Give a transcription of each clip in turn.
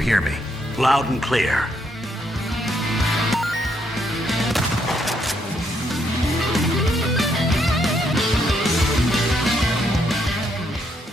you hear me? Loud and clear.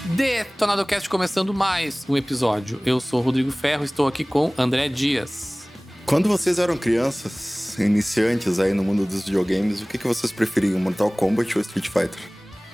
Detonado Cast começando mais um episódio. Eu sou o Rodrigo Ferro, estou aqui com André Dias. Quando vocês eram crianças, iniciantes aí no mundo dos videogames, o que, que vocês preferiam, Mortal Kombat ou Street Fighter?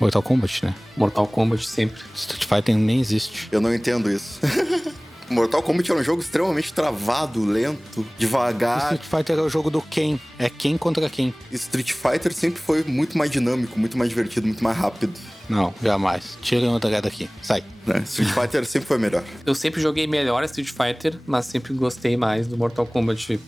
Mortal Kombat, né? Mortal Kombat sempre. Street Fighter nem existe. Eu não entendo isso. Mortal Kombat era um jogo extremamente travado, lento, devagar. Street Fighter é o jogo do quem. É quem contra quem. Street Fighter sempre foi muito mais dinâmico, muito mais divertido, muito mais rápido. Não, jamais. Tirem outra gata daqui. Sai. Né? Street Fighter sempre foi melhor. Eu sempre joguei melhor a Street Fighter, mas sempre gostei mais do Mortal Kombat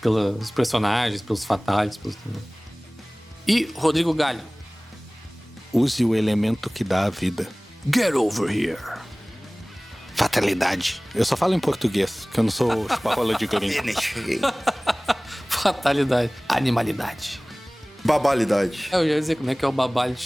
pelos personagens, pelos fatales. Pelos... E Rodrigo Galho. Use o elemento que dá a vida. Get over here. Fatalidade. Eu só falo em português, que eu não sou espanhola de gringo. Fatalidade. Animalidade. Babalidade. É, eu ia dizer como é que é o babalidade.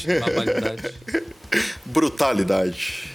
Brutalidade.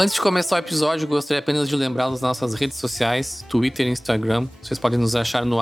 Antes de começar o episódio, gostaria apenas de lembrá-los das nossas redes sociais, Twitter e Instagram. Vocês podem nos achar no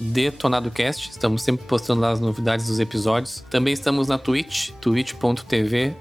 detonadocast. Estamos sempre postando lá as novidades dos episódios. Também estamos na Twitch, twitch.tv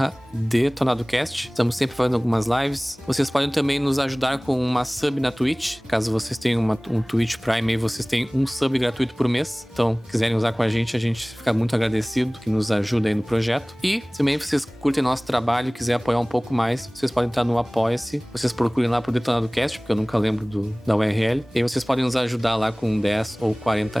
detonadocast. Estamos sempre fazendo algumas lives. Vocês podem também nos ajudar com uma sub na Twitch. Caso vocês tenham uma, um Twitch Prime aí, vocês têm um sub gratuito por mês. Então, quiserem usar com a gente, a gente fica muito agradecido que nos ajuda aí no projeto. E também vocês curtem nosso trabalho e quiser apoiar um pouco mais, vocês podem entrar no Apoia-se. Vocês procurem lá pro Detonado Cast, porque eu nunca lembro do, da URL. E aí vocês podem nos ajudar lá com 10 ou 40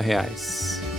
reais.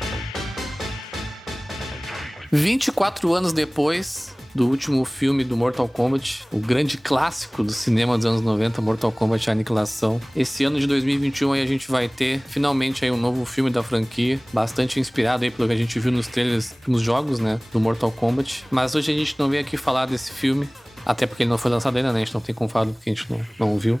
24 anos depois do último filme do Mortal Kombat, o grande clássico do cinema dos anos 90, Mortal Kombat Aniquilação. Esse ano de 2021 aí a gente vai ter finalmente aí um novo filme da franquia, bastante inspirado aí pelo que a gente viu nos trailers, nos jogos, né, do Mortal Kombat. Mas hoje a gente não veio aqui falar desse filme, até porque ele não foi lançado ainda, né? A gente não tem como falar porque a gente não, não viu.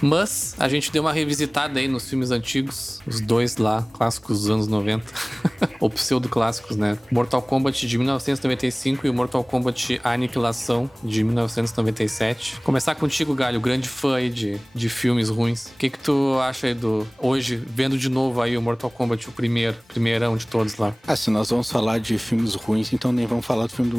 Mas a gente deu uma revisitada aí nos filmes antigos, os dois lá, clássicos dos anos 90, ou pseudo-clássicos, né? Mortal Kombat de 1995 e o Mortal Kombat Aniquilação de 1997. Começar contigo, Galho, grande fã aí de, de filmes ruins. O que que tu acha aí do... Hoje, vendo de novo aí o Mortal Kombat, o primeiro, primeirão de todos lá. Ah, se nós vamos falar de filmes ruins, então nem vamos falar do filme do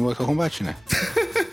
Mortal Kombat, né?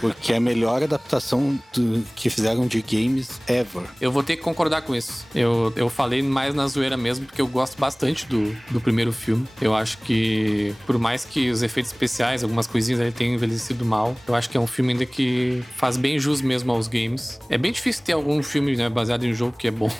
Porque é a melhor adaptação do, que fizeram de games ever. Eu vou ter que concordar com isso. Eu, eu falei mais na zoeira mesmo, porque eu gosto bastante do, do primeiro filme. Eu acho que, por mais que os efeitos especiais, algumas coisinhas ali tenham envelhecido mal, eu acho que é um filme ainda que faz bem jus mesmo aos games. É bem difícil ter algum filme né, baseado em jogo que é bom.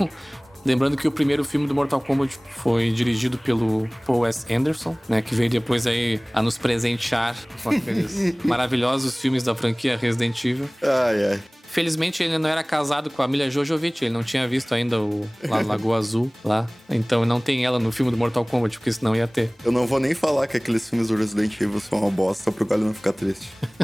Lembrando que o primeiro filme do Mortal Kombat foi dirigido pelo Paul S. Anderson, né? Que veio depois aí a nos presentear com aqueles maravilhosos filmes da franquia Resident Evil. Ai, ai. Felizmente ele não era casado com a Mila Jojovic, ele não tinha visto ainda o lá, Lagoa Azul lá. Então não tem ela no filme do Mortal Kombat, porque senão ia ter. Eu não vou nem falar que aqueles filmes do Resident Evil são uma bosta pro Galho não ficar triste.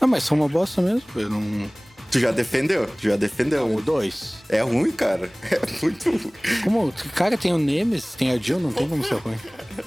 Ah, mas são uma bosta mesmo. Eu não. Tu já defendeu? Tu já defendeu. O dois. É ruim, cara. É muito ruim. Como? Cara, tem o Nemesis, tem a Jill, não tem como ser ruim.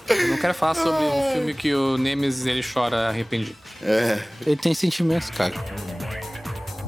Eu não quero falar sobre um filme que o Nemesis ele chora arrependido. É. Ele tem sentimentos, cara.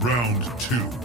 Round two.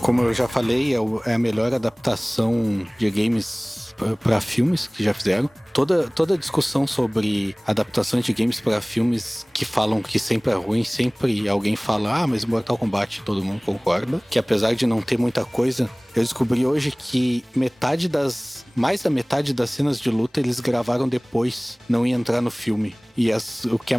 Como eu já falei, é, é a melhor adaptação de games pra filmes que já fizeram. Toda, toda discussão sobre adaptações de games pra filmes que falam que sempre é ruim, sempre alguém fala, ah, mas Mortal Kombat todo mundo concorda. Que apesar de não ter muita coisa, eu descobri hoje que metade das. Mais da metade das cenas de luta eles gravaram depois, não ia entrar no filme. E as- o que é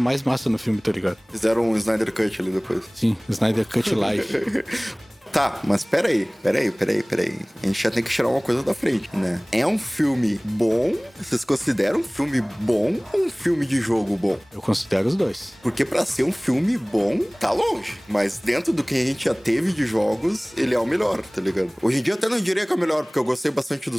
mais massa no filme, tá ligado? Fizeram um Snyder Cut ali depois. Sim, Snyder Cut Live. Tá, mas peraí, peraí, peraí, peraí. A gente já tem que tirar uma coisa da frente, né? É um filme bom? Vocês consideram um filme bom ou um filme de jogo bom? Eu considero os dois. Porque pra ser um filme bom, tá longe. Mas dentro do que a gente já teve de jogos, ele é o melhor, tá ligado? Hoje em dia eu até não diria que é o melhor, porque eu gostei bastante do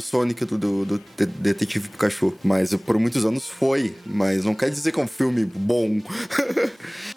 Sonic, do, do, do De- Detetive Pikachu. Mas por muitos anos foi. Mas não quer dizer que é um filme bom.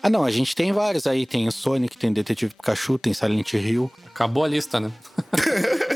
Ah, não, a gente tem vários aí. Tem o Sonic, tem Detetive Pikachu, tem Silent Hill. Acabou a lista, né?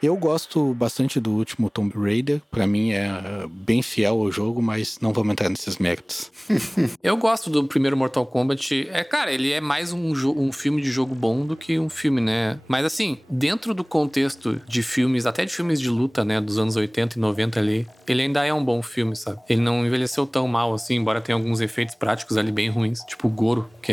Eu gosto bastante do último Tomb Raider. Pra mim é eh, bem fiel ao jogo, mas não vamos entrar nesses méritos. Eu gosto do primeiro Mortal Kombat. É, cara, ele é mais um, um filme de jogo bom do que um filme, né? Mas assim, dentro do contexto de filmes, até de filmes de luta, né, dos anos 80 e 90 ali, ele ainda é um bom filme, sabe? Ele não envelheceu tão mal assim, embora tenha alguns efeitos práticos ali bem ruins, tipo o Goro, que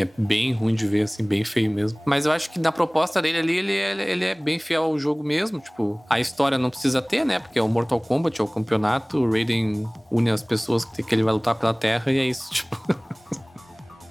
é bem ruim de ver, assim, bem feio mesmo. Mas eu acho que na proposta dele ali, ele é, ele é bem fiel ao jogo mesmo, tipo, a história não precisa ter, né? Porque é o Mortal Kombat, é o campeonato, o Raiden une as pessoas que que ele vai lutar pela Terra e é isso, tipo.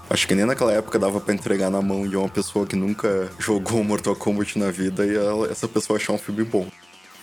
Acho que nem naquela época dava pra entregar na mão de uma pessoa que nunca jogou Mortal Kombat na vida e ela- essa pessoa achar um filme bom.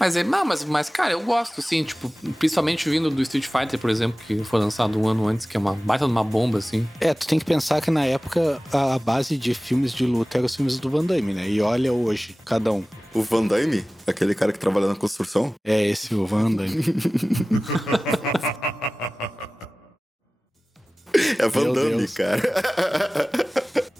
Mas é, não, mas, mas, cara, eu gosto, sim, tipo, principalmente vindo do Street Fighter, por exemplo, que foi lançado um ano antes, que é uma baita de uma bomba, assim. É, tu tem que pensar que na época a base de filmes de luta eram os filmes do Van Damme, né? E olha hoje, cada um. O Van Damme, aquele cara que trabalha na construção, É esse o Van Damme. é Van Meu Damme, Deus. cara.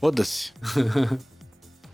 Foda-se.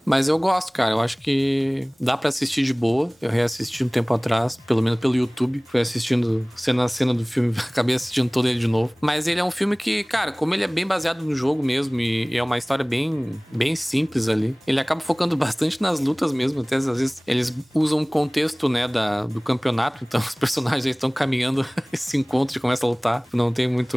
Mas eu gosto, cara. Eu acho que dá pra assistir de boa. Eu reassisti um tempo atrás, pelo menos pelo YouTube. Fui assistindo cena a cena do filme, acabei assistindo todo ele de novo. Mas ele é um filme que, cara, como ele é bem baseado no jogo mesmo e é uma história bem, bem simples ali, ele acaba focando bastante nas lutas mesmo. Até às vezes eles usam um contexto, né, da, do campeonato. Então os personagens estão caminhando, se encontram e começam a lutar. Não tem muito,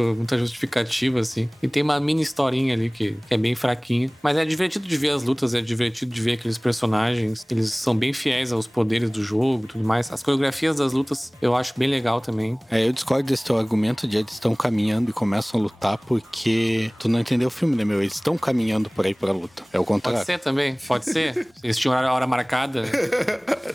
muita justificativa, assim. E tem uma mini historinha ali que, que é bem fraquinha. Mas é divertido de ver as lutas, é divertido de ver aqueles personagens. Eles são bem fiéis aos poderes do jogo e tudo mais. As coreografias das lutas eu acho bem legal também. É, eu discordo desse teu argumento de eles estão caminhando e começam a lutar porque tu não entendeu o filme, né, meu? Eles estão caminhando por aí pra luta. É o Pode contrário. ser também, pode ser. Eles tinham hora, hora marcada. né?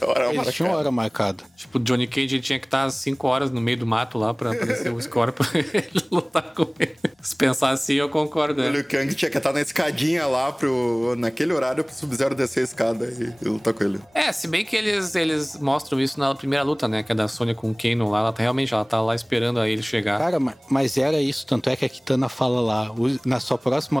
Ora, Eles tinham hora marcada. Tipo, o Johnny Cage ele tinha que estar 5 horas no meio do mato lá pra aparecer o Scorpion e ele lutar com ele. Se pensar assim, eu concordo. O né? Liu Kang tinha que estar na escadinha lá pro. naquele horário pro Sub-Zero descer a escada e, e lutar com ele. É, se bem que eles, eles mostram isso na primeira luta, né? Que é da Sônia com o Kano lá. Ela tá, realmente ela tá lá esperando a ele chegar. Cara, ma- mas era isso, tanto é que a Kitana fala lá, na sua próxima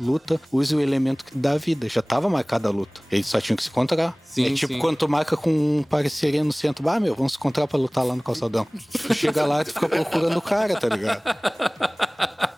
luta, use o elemento dá vida. Já tava marcada a luta. Eles só tinham que se encontrar. Sim, é tipo sim. quando tu marca com um parceria no centro, ah, meu, vamos se encontrar pra lutar lá no calçadão. Tu chega lá e tu fica procurando o cara, tá ligado?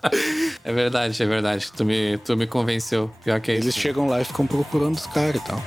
É verdade, é verdade. Tu me, tu me convenceu. Pior que é Eles isso. chegam lá e ficam procurando os caras e tal.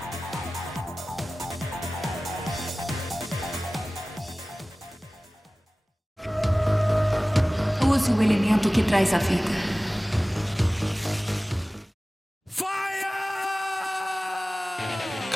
Use o elemento que traz a vida.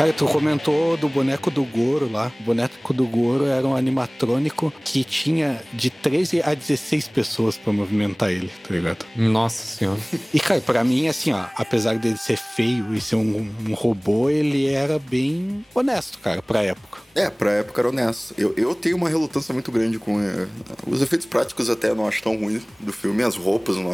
Cara, tu comentou do boneco do Goro lá. O boneco do Goro era um animatrônico que tinha de 13 a 16 pessoas pra movimentar ele, tá ligado? Nossa senhora. E, cara, pra mim, assim, ó, apesar dele ser feio e ser um, um robô, ele era bem honesto, cara, pra época. É, pra época era honesto. Eu, eu tenho uma relutância muito grande com. eh, os efeitos práticos até não acho tão ruins do filme, as roupas não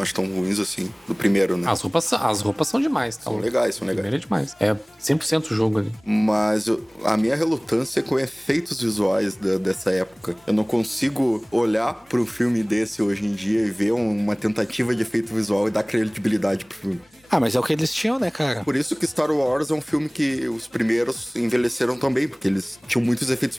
acho tão ruins assim. Do primeiro, né? As roupas, são- as roupas são demais, tá São louco? legais, são legais. Primeiro é demais. É 100% o jogo ali. Mas eu- a minha relutância é com efeitos visuais da- dessa época. Eu não consigo olhar para um filme desse hoje em dia e ver um- uma tentativa de efeito visual e dar credibilidade pro filme. Ah, mas é o que eles tinham, né, cara? Por isso que Star Wars é um filme que os primeiros envelheceram tão bem, porque eles tinham muitos efeitos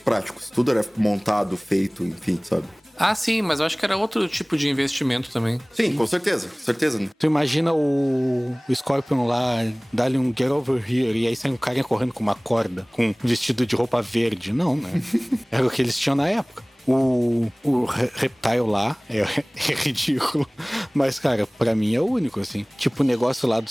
práticos. Tudo era montado, feito, enfim, sabe? Ah, sim, mas eu acho que era outro tipo de investimento também. Sim, com certeza, com certeza. né? Tu imagina o, o Scorpion lá, dá-lhe um get over here, e aí sai um cara correndo com uma corda, com um vestido de roupa verde. Não, né? Era o que eles tinham na época. O, o Re- Reptile lá é, é ridículo. Mas, cara, pra mim é o único, assim. Tipo, o negócio lá do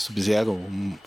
Sub-Zero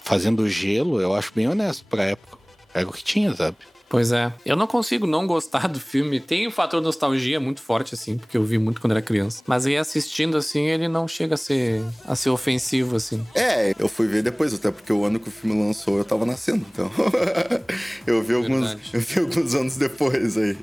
fazendo gelo, eu acho bem honesto pra época. Era o que tinha, sabe? Pois é. Eu não consigo não gostar do filme. Tem o fator nostalgia muito forte, assim, porque eu vi muito quando era criança. Mas aí assistindo, assim, ele não chega a ser, a ser ofensivo, assim. É, eu fui ver depois, até porque o ano que o filme lançou eu tava nascendo, então. eu, vi alguns, Verdade. eu vi alguns anos depois aí.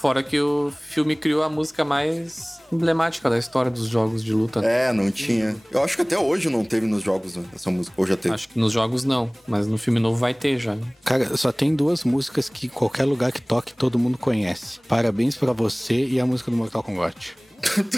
Fora que o filme criou a música mais emblemática da história dos jogos de luta. É, não tinha. Eu acho que até hoje não teve nos jogos né, essa música. Ou já teve. Acho que nos jogos não, mas no filme novo vai ter já. né? Cara, só tem duas músicas que qualquer lugar que toque todo mundo conhece. Parabéns pra você e a música do Mortal Kombat.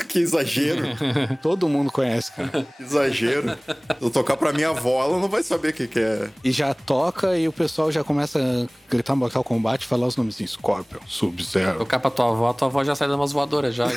Que exagero. Todo mundo conhece, cara. exagero. Se eu tocar pra minha avó, ela não vai saber o que, que é. E já toca e o pessoal já começa a gritar Mortal Kombat e falar os nomes assim: Scorpion, Sub-Zero. Tocar pra tua avó, tua avó já sai da umas voadoras já.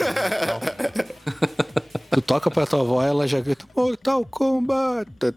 Tu toca pra tua avó, ela já grita Mortal Kombat.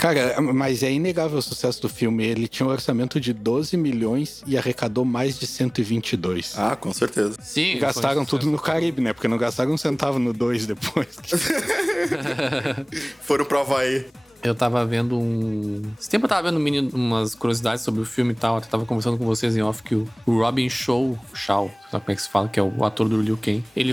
Cara, mas é inegável o sucesso do filme. Ele tinha um orçamento de 12 milhões e arrecadou mais de 122. Ah, com certeza. Sim. E gastaram tudo no Caribe, né? Porque não gastaram um centavo no 2 depois. Foram pro Havaí. Eu tava vendo um. Esse tempo eu tava vendo um mini- umas curiosidades sobre o filme e tal. Eu tava conversando com vocês em off que o, Robin Shaw, Shaw, sabe como é que se fala, que é o ator do Liu Kang. Ele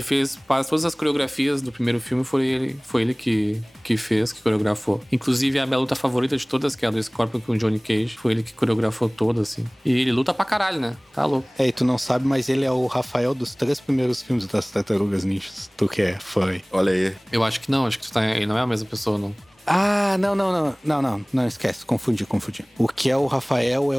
fez quase todas as coreografias do primeiro filme, foi ele, foi ele que, que fez, que coreografou. Inclusive a minha luta favorita de todas, que é a do Scorpion com o Johnny Cage, foi ele que coreografou toda, assim. E ele luta pra caralho, né? Tá louco. É, e tu não sabe, mas ele é o Rafael dos três primeiros filmes das Tartarugas Ninjas. Tu que é fã aí. Olha aí. Eu acho que não, acho que tu tá, ele não é a mesma pessoa, não. Ah, não, não, não, não, não, não, esquece, confundi, confundi. O que é o Rafael é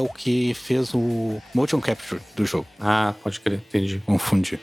o que fez o motion capture do jogo. Ah, pode crer, entendi. Confundi.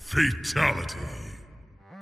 Fatality.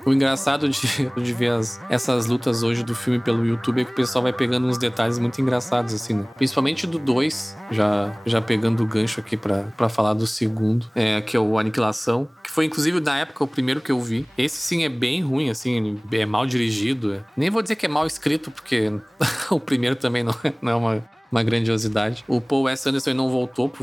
O engraçado de, de ver as- essas lutas hoje do filme pelo YouTube é que o pessoal vai pegando uns detalhes muito engraçados, assim, né? Principalmente do 2, já, já pegando o gancho aqui pra falar do segundo, é, que é o Aniquilação, que foi inclusive na época o primeiro que eu vi. Esse sim é bem ruim, assim, é mal dirigido. é- Nem vou dizer que é mal escrito, porque o primeiro também não é, não é uma, uma grandiosidade. O Paul S. Anderson não voltou pro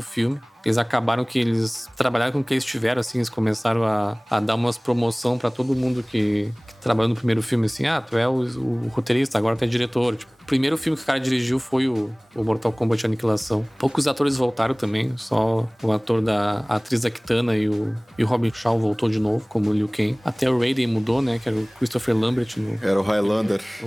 filme. Eles acabaram que eles trabalharam com o que eles tiveram, assim, eles começaram a, a dar umas promoção pra todo mundo que, que trabalhou no primeiro filme, assim, ah, tu é o, o roteirista, agora tu é diretor. Tipo, primeiro filme que o cara dirigiu foi o, o Mortal Kombat Aniquilação. Poucos atores voltaram também, só o ator da a atriz da Kitana e o, e o Robin Shaw voltou de novo, como o Liu Kang. Até o Raiden mudou, né, que era o Christopher Lambert no Era o Highlander. o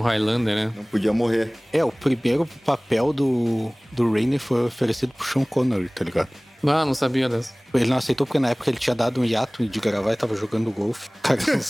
Highlander, né? Não podia morrer. É, o primeiro papel do, do Rainer foi oferecido pro Sean Connery, tá ligado? Ah, não sabia dessa. Ele não aceitou porque na época ele tinha dado um hiato de gravar e tava jogando golfe. Cara, são,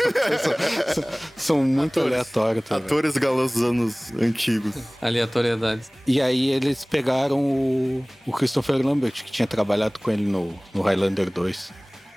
são- são muito aleatórios. Tá? Atores galãs dos anos antigos. Aleatoriedades. E aí eles pegaram o, o Christopher Lambert, que tinha trabalhado com ele no, no Highlander 2.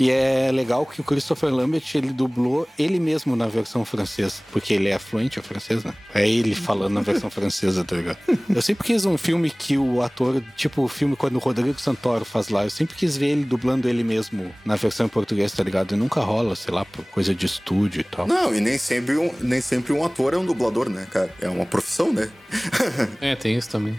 E é legal que o Christopher Lambert, ele dublou ele mesmo na versão francesa, porque ele é fluente em francês, né? É ele falando na versão francesa, tá ligado? Eu sempre quis um filme que o ator, tipo o filme quando o Rodrigo Santoro faz lá, eu sempre quis ver ele dublando ele mesmo na versão em português, tá ligado? E nunca rola, sei lá, por coisa de estúdio e tal. Não, e nem sempre, um, nem sempre um ator é um dublador, né, cara? É uma profissão, né? É, tem isso também.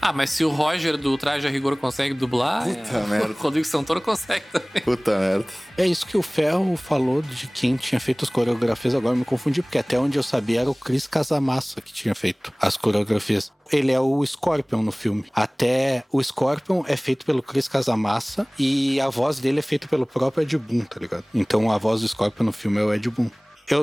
Ah, mas se o Roger do Traje a Rigor consegue dublar, Puta é, merda. o Rodrigo Santoro consegue também. Puta merda. É isso que o Ferro falou de quem tinha feito as coreografias. Agora me confundi, porque até onde eu sabia era o Chris Casamassa que tinha feito as coreografias. Ele é o Scorpion no filme. Até o Scorpion é feito pelo Chris Casamassa e a voz dele é feita pelo próprio Ed Boon, tá ligado? Então a voz do Scorpion no filme é o Ed Boon. Eu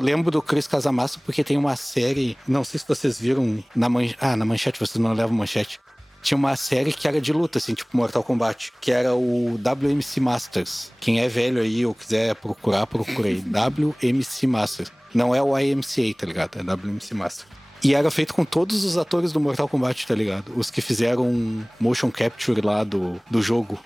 lembro do Chris Casamassa porque tem uma série, não sei se vocês viram na manchete. Ah, na manchete, vocês não levam manchete tinha uma série que era de luta, assim, tipo Mortal Kombat, que era o WMC Masters. Quem é velho aí ou quiser procurar, procurei. WMC Masters. Não é o IMCA, tá ligado? É WMC Masters. E era feito com todos os atores do Mortal Kombat, tá ligado? Os que fizeram motion capture lá do, do jogo.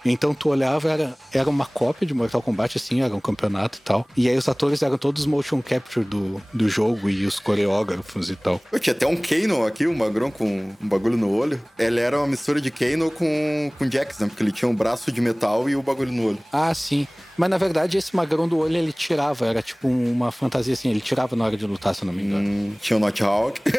Então tu olhava, era, era uma cópia de Mortal Kombat, assim, era um campeonato e tal. E aí os atores eram todos motion capture do, do jogo e os coreógrafos e tal. Eu tinha até um Kano aqui, um magrão com um bagulho no olho. Ele era uma mistura de Kano com, com né? Porque ele tinha um braço de metal e o bagulho no olho. Ah, sim. Mas na verdade, esse magrão do olho ele tirava, era tipo uma fantasia assim, ele tirava na hora de lutar, se eu não me engano. Hum, tinha o Nighthawk.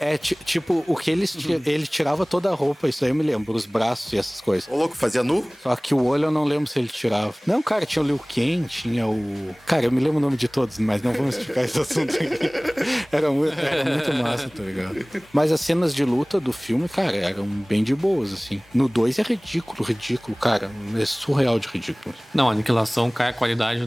É ti- tipo, o que eles ti- ele tirava toda a roupa, isso aí eu me lembro, os braços e essas coisas. Ô, louco, fazia nu? Só que o olho eu não lembro se ele tirava. Não, cara, tinha o Liu Kang, tinha o. Cara, eu me lembro o nome de todos, mas não vamos explicar esse assunto aqui. Era muito, era muito massa, tá ligado? Mas as cenas de luta do filme, cara, eram bem de boas, assim. No 2 é ridículo, ridículo, cara. É surreal de ridículo. Não, a aniquilação cai a qualidade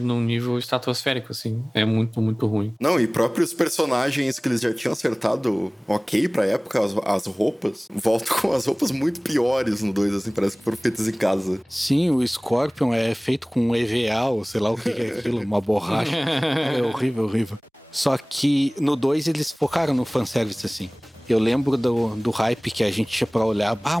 num nível estratosférico, assim. É muito, muito ruim. Não, e próprios personagens que eles já tinham acertado ok pra época, as, as roupas, voltam com as roupas muito piores no 2, assim, parece que foram feitas em casa. Sim, o Scorpion é feito com EVA, ou sei lá o que que é aquilo, uma borracha. É horrível, horrível. Só que no 2 eles focaram no fanservice, assim. Eu lembro do, do hype que a gente tinha pra olhar. Ah,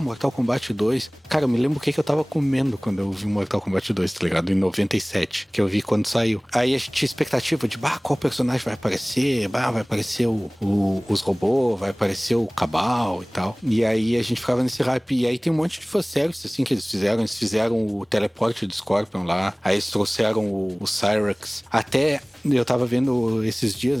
Mortal Kombat 2. Cara, eu me lembro o que, que eu tava comendo quando eu vi Mortal Kombat 2, tá ligado? Em 97, que eu vi quando saiu. Aí a gente tinha expectativa de, bah, qual personagem vai aparecer? Bah, vai aparecer o, o- os robôs, vai aparecer o Cabal e tal. E aí a gente ficava nesse hype. E aí tem um monte de fanservice, assim, que eles fizeram. Eles fizeram o teleporte do Scorpion lá. Aí eles trouxeram o, o Cyrax. Até eu tava vendo esses dias,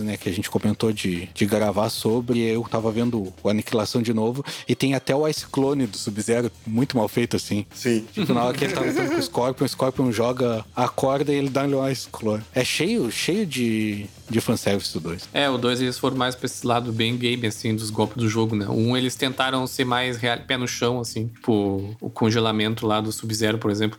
né, que a gente comentou de, de gravar sobre, eu tava vendo o Aniquilação de novo, e tem até o Ice Clone do Sub-Zero, muito mal feito assim. Sim. Tipo, na hora que ele tá lutando com o Scorpion, o Scorpion joga a corda e ele dá-lhe um Ice Clone. É cheio, cheio de, de fanservice do 2. É, o 2 eles foram mais pra esse lado bem game, assim, dos golpes do jogo, né? Um, eles tentaram ser mais real, pé no chão, assim. Tipo, o congelamento lá do Sub-Zero, por exemplo,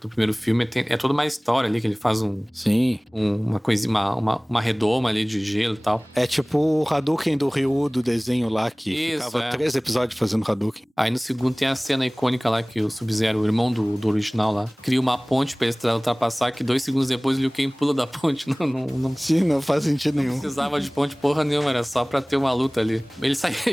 do primeiro filme, é, tem- é toda uma história ali, que ele faz um, Sim. um- uma coisa, uma, uma, uma redoma ali de gelo e tal. É tipo o Hadouken do Ryu do desenho lá, que Isso, ficava é. três episódios fazendo Hadouken. Aí no segundo tem a cena icônica lá que o Sub-Zero, o irmão do, do original lá, cria uma ponte pra eles tra- ultrapassar, que dois segundos depois o Liu Kang pula da ponte. Não, não, não Sim, não faz sentido nenhum. precisava de ponte porra nenhuma, era só pra ter uma luta ali. Ele sai,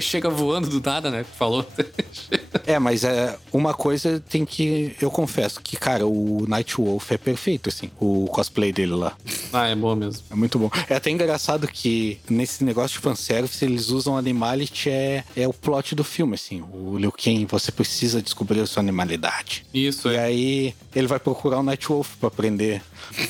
chega voando do nada, né? Falou. É, mas é uma coisa tem que. Eu confesso que, cara, o Night Wolf é perfeito, assim. O cosplay dele lá. ah, é boa mesmo. É muito bom. É até engraçado que nesse negócio de fanservice eles usam animality, é, é o plot do filme, assim. O Liu Kang, você precisa descobrir a sua animalidade. Isso, E é. aí ele vai procurar o Night Wolf pra aprender.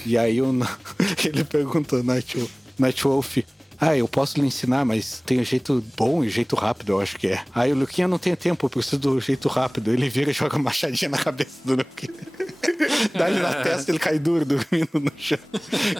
E aí o, ele pergunta ao Night Wolf, Night Wolf, ah, eu posso lhe ensinar, mas tem um jeito bom e jeito rápido, eu acho que é. Aí o Liu Kang, eu não tenho tempo, eu preciso do jeito rápido. Ele vira e joga uma machadinha na cabeça do Kang. Dá-lhe na testa, ele cai duro, dormindo no chão.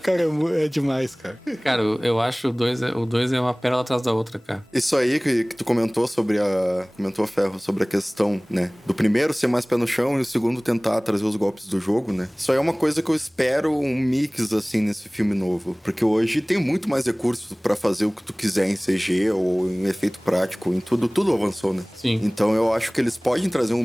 Cara, é é demais, cara. Cara, eu, eu acho o 2 é, o dois é uma pérola atrás da outra, cara. Isso aí que, que tu comentou sobre a. Comentou, Ferro, sobre a questão, né? Do primeiro ser mais pé no chão e o segundo tentar trazer os golpes do jogo, né? Isso aí é uma coisa que eu espero um mix, assim, nesse filme novo. Porque hoje tem muito mais recursos pra fazer o que tu quiser em CG ou em efeito prático, em tudo, tudo avançou, né? Sim. Então eu acho que eles podem trazer um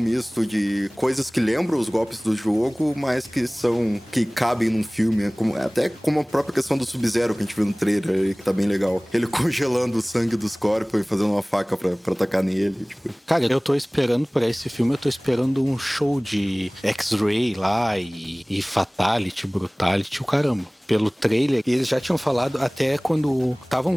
misto de coisas que lembram os golpes do jogo, mas que são. que cabem num filme. Como, até como a própria questão do Sub-Zero que a gente viu no trailer aí, que tá bem legal. Ele congelando o sangue dos corpos e fazendo uma faca pra, pra atacar nele. Tipo. Cara, eu tô esperando pra esse filme, eu tô esperando um show de X-Ray lá e, e Fatality, Brutality, o caramba. Pelo trailer, e eles já tinham falado, até quando estavam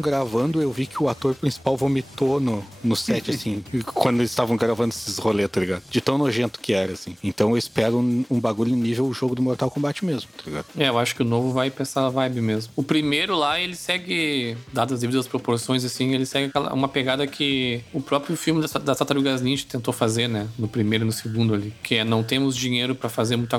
gravando, eu vi que o ator principal vomitou no, no set, assim, quando eles estavam gravando esses rolês, tá ligado? De tão nojento que era, assim. Então eu espero um, um bagulho nível jogo do Mortal Kombat mesmo, tá ligado? É, eu acho que o novo vai pra essa vibe mesmo. O primeiro lá, ele segue, dadas as devidas proporções, assim, ele segue aquela- uma pegada que o próprio filme das, das Tartarugas Ninja tentou fazer, né? No primeiro e no segundo ali. Que é, não temos dinheiro pra fazer muita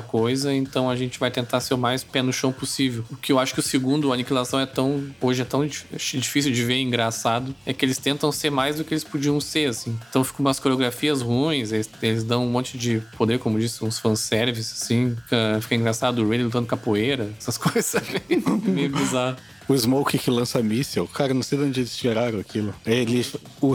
coisa, então a gente vai tentar ser o mais pé no chão possível. O que eu acho que o segundo, Aniquilação, é tão... Hoje é tão dif- difícil de ver e engraçado. É que eles tentam ser mais do que eles podiam ser, assim. Então ficam umas coreografias ruins, eles, eles dão um monte de poder, como disse, uns fanservice, assim. Fica, fica engraçado o Ray lutando capoeira, essas coisas meio, meio bizarro. O Smoke que lança míssil, cara, não sei de onde eles tiraram aquilo. Ele, o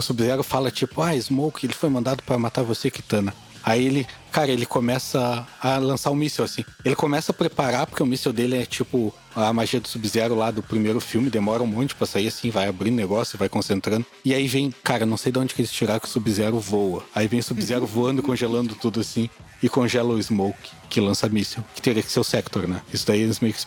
Sub-Zero fala tipo, ah, Smoke, ele foi mandado pra matar você, Kitana. Aí ele, cara, ele começa a lançar o míssil assim. Ele começa a preparar, porque o míssil dele é tipo a magia do Sub-Zero lá do primeiro filme, demora um monte pra sair assim, vai abrindo negócio, vai concentrando. E aí vem, cara, não sei de onde que eles tiraram que o Sub-Zero voa. Aí vem o Sub-Zero voando, congelando tudo assim, e congela o Smoke, que lança míssil. Que teria que ser o Sector, né? Isso daí eles meio que se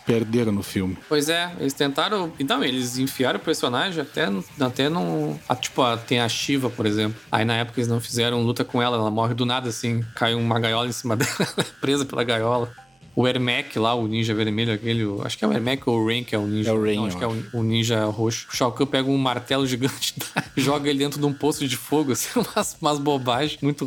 perderam no filme. Pois é, eles tentaram. Então, eles enfiaram o personagem até, até não. tipo, a- tem a Shiva, por exemplo. Aí na época eles não fizeram luta com ela, ela morre do nada, assim. Cai uma gaiola em cima dela, ela presa pela gaiola. O Ermac lá, o ninja vermelho, aquele. Acho que é o Ermac ou o Rain que é o ninja. É o Rain, Não, acho eu que é o, o ninja roxo. O Shao Kahn pega um martelo gigante, joga ele dentro de um poço de fogo, assim, umas, umas bobagens muito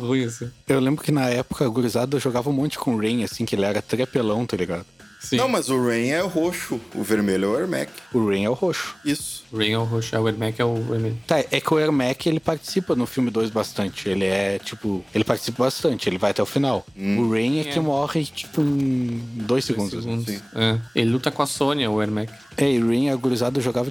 ruins, assim. Eu lembro que na época gurizada jogava um monte com o Rain, assim, que ele era trepelão, tá ligado? Sim. Não, mas o Rain é roxo, o vermelho é o Ermac. O Rain é o roxo. Isso. O Rain é o roxo, é o Ermac é o vermelho. Tá, é que o Ermac ele participa no filme 2 bastante. Ele é, tipo, ele participa bastante, ele vai até o final. O Rain é que É. morre, tipo, em dois segundos. Segundos. Sim. É. Ele luta com a Sônia, o Ermac. É, e Rain, a gurizada jogava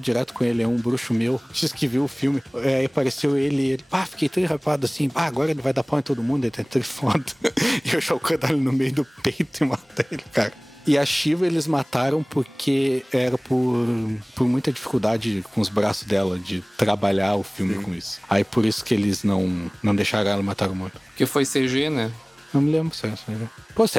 direto com ele, é um bruxo meu. Diz que viu o filme, é, aí apareceu ele e ele, pá, fiquei tão rapado assim, pá, agora ele vai dar pau em todo mundo, ele tá tri foda. e o Kahn dá ele no meio do peito e mata ele, cara. E a Shiva eles mataram porque era por, por muita dificuldade com os braços dela de trabalhar o filme com isso. Aí por isso que eles não, não deixaram ela matar o mundo. Que foi CG, né? Não me lembro se é CG. Pô, se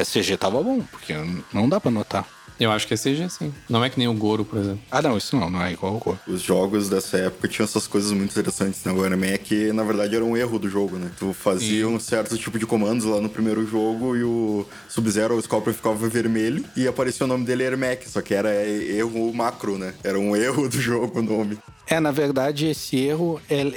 é CG tava bom, porque não dá pra notar. Eu acho que é CG, sim. Não é que nem o Goro, por exemplo. Ah, não, isso não, não é igual ao Goro. Os jogos dessa época tinham essas coisas muito interessantes, né? O Ermac, na verdade, era um erro do jogo, né? Tu fazia um certo tipo de comandos lá no primeiro jogo e o Sub-Zero ou o Scorpion ficava vermelho e aparecia o nome dele Ermac, só que era erro macro, né? Era um erro do jogo o nome. É, na verdade, esse erro ele,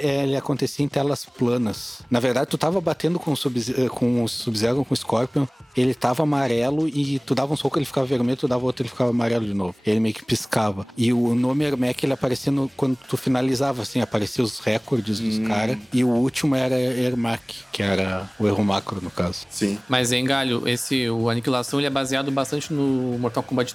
ele acontecia em telas planas. Na verdade, tu tava batendo com o Sub- eh, com o Sub-Zero, com o Scorpion, ele tava amarelo e tu dava um soco, ele ficava vermelho, tu dava outro, ele ficava amarelo de novo. Ele meio que piscava. E o nome Ermac, ele aparecia no- quando tu finalizava, assim, aparecia os recordes dos caras. E o último era Ermac, que era o erro macro, no caso. Sim. Mas, hein, Galho, esse, o Aniquilação, ele é baseado bastante no Mortal Kombat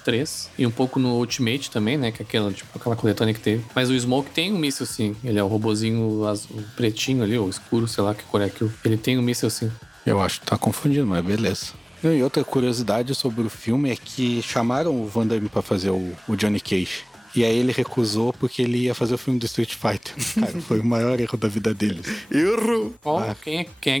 3 e um pouco no Ultimate também, né? Que é aquela, tipo, aquela coletânea que teve. Mas o Smoke tem um míssil, sim. Ele é o robozinho azul, pretinho ali, ou escuro, sei lá que cor é aquilo. Ele tem um míssil, sim. Eu acho que tá confundindo, mas beleza. Não, E outra curiosidade sobre o filme é que chamaram o Van Damme pra fazer o, o Johnny Cage. E aí ele recusou porque ele ia fazer o filme do Street Fighter. Cara, foi o maior erro da vida dele. Erro! Qual? Quem, é, quem é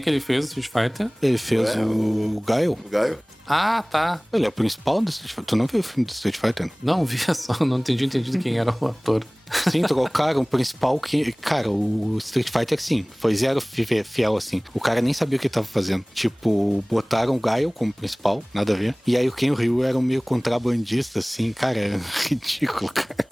que ele fez o Street Fighter? Ele fez Ué, o Gaio. O Gaio? Ah, tá. Ele é o principal do Street Fighter. Tu não viu o filme do Street Fighter? Não, via só, não entendi, entendi quem era o ator. Sim, trocaram o principal que. Cara, o Street Fighter, sim, foi zero fi- fiel assim. O cara nem sabia o que tava fazendo. Tipo, botaram o Gaio como principal, nada a ver. E aí o Ken Ryu era um meio contrabandista, assim, cara, era ridículo, cara.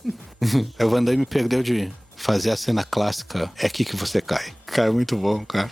aí o Van Damme perdeu de fazer a cena clássica: é aqui que você cai. Cara, muito bom, cara.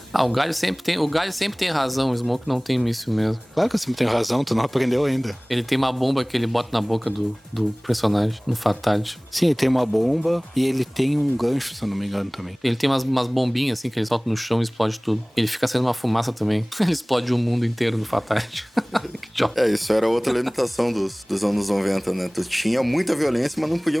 Ah, o Galho sempre tem, o Galho sempre tem razão, o Smoke não tem míssil mesmo. Claro que você tem razão, tu não aprendeu ainda. Ele tem uma bomba que ele bota na boca do, do personagem, no Fatality. Sim, ele tem uma bomba e ele tem um gancho, se eu não me engano, também. Ele tem umas, umas bombinhas assim que ele solta no chão e explode tudo. Ele fica sendo uma fumaça também. Ele explode o mundo inteiro no Fatality. que idiota. É, isso era outra limitação dos, dos anos 90, né? Tu tinha muita violência, mas não podia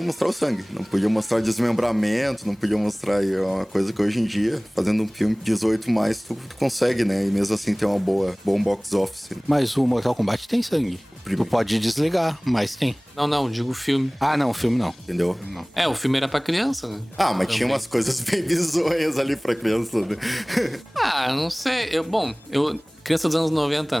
mostrar o sangue. Não podia mostrar desmembramento, não podia mostrar aí, é uma coisa que hoje em dia, fazendo um filme 18 mais, tu, tu consegue, né? E mesmo assim ter uma boa, bom box office. né? Mas o Mortal Kombat tem sangue. Tu pode desligar, mas tem. Não, não, digo filme. Ah, não, o filme não. Entendeu? É, o filme era pra criança, né? Ah, mas tinha umas coisas bem bizonhas ali pra criança, né? Ah, não sei. Eu, bom, eu. Criança dos anos 90,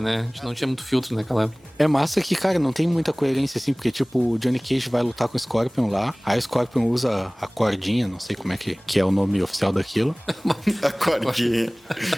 né? A gente não tinha muito filtro naquela época. É massa que, cara, não tem muita coerência assim, porque, tipo, o Johnny Cage vai lutar com o Scorpion lá, aí o Scorpion usa a cordinha, não sei como é que, que é o nome oficial daquilo. A cordinha.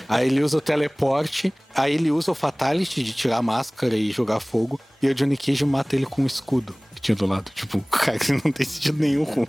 Aí ele usa o teleporte, aí ele usa o Fatality de tirar a máscara e jogar fogo, e o Johnny Cage mata ele com um escudo que tinha do lado. Tipo, cara, isso não tem sentido nenhum com,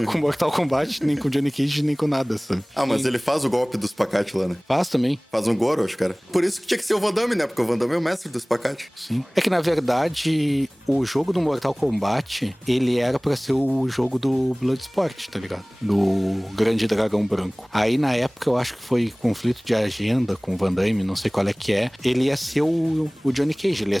com Mortal Kombat, nem com Johnny Cage, nem com nada, sabe? Ah, mas ele faz o golpe do espacate lá, né? Faz também. Faz um Goro, acho, cara. Por isso que tinha que ser o Van Damme, né? Porque o Van Damme é o mestre do espacate. Sim. É que na verdade o jogo do Mortal Kombat ele era pra ser o jogo do Bloodsport, tá ligado? Do Grande Dragão Branco. Aí na época eu acho que foi conflito de agenda com o Van Damme, não sei qual é que é. Ele ia ser o, o Johnny Cage, ele ia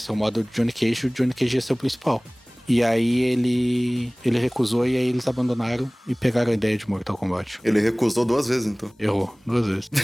ser o modo do Johnny Cage, o Johnny Cage ia ser o principal. E aí ele ele recusou e aí eles abandonaram e pegaram a ideia de Mortal Kombat. Ele recusou duas vezes, então. Errou duas vezes.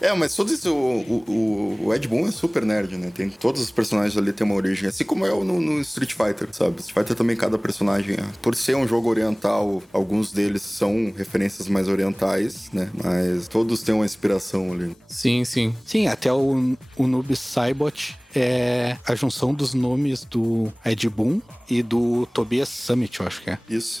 É, mas todo isso, o, o, o Ed Boon é super nerd, né? Tem, todos os personagens ali têm uma origem, assim como é o no, no Street Fighter, sabe? Street Fighter também, cada personagem, é- por ser um jogo oriental, alguns deles são referências mais orientais, né? Mas todos têm uma inspiração ali. Sim, sim. Sim, até o, o Noob Saibot é a junção dos nomes do Ed Boon e do Tobias Summit, eu acho que é. Isso.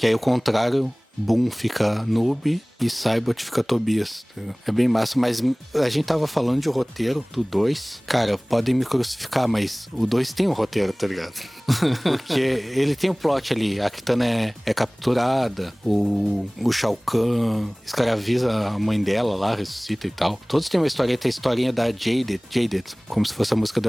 Que aí o contrário, Boom fica Noob e Cybot fica Tobias. entendeu? É bem massa, mas a gente tava falando de roteiro do 2. Cara, podem me crucificar, mas o 2 tem um roteiro, tá ligado? Porque ele tem o plot ali. A Kitana é, é capturada, o, o Shao Kahn escraviza a mãe dela lá, ressuscita e tal. Todos têm uma historinha, tem a historinha da Jaded, Jaded, como se fosse a música do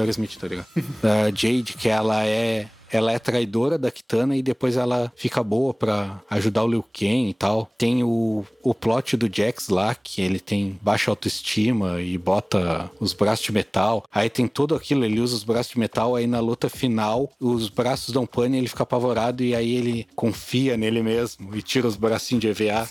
Aerosmith, tá ligado? da Jade, que ela é ela é traidora da Kitana e depois ela fica boa pra ajudar o Liu Kang e tal. Tem o, o plot do Jax lá, que ele tem baixa autoestima e bota os braços de metal. Aí tem tudo aquilo, ele usa os braços de metal, aí na luta final os braços dão pane e ele fica apavorado e aí ele confia nele mesmo e tira os bracinhos de EVA.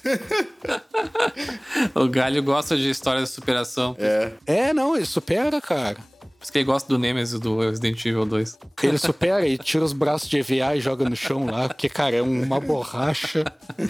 O Galho gosta de histórias de superação. É. é, não, ele supera, cara. Por isso que ele gosta do Nemesis do Resident Evil 2. Ele supera e tira os braços de EVA e joga no chão lá, porque, cara, é uma borracha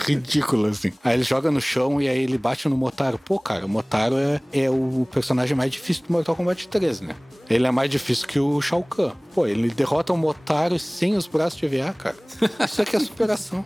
ridícula, assim. Aí ele joga no chão e aí ele bate no Motaro. Pô, cara, o Motaro é, é o personagem mais difícil do Mortal Kombat 3, né? Ele é mais difícil que o Shao Kahn. Pô, ele derrota o Motaro sem os braços de EVA, cara. Isso aqui é superação.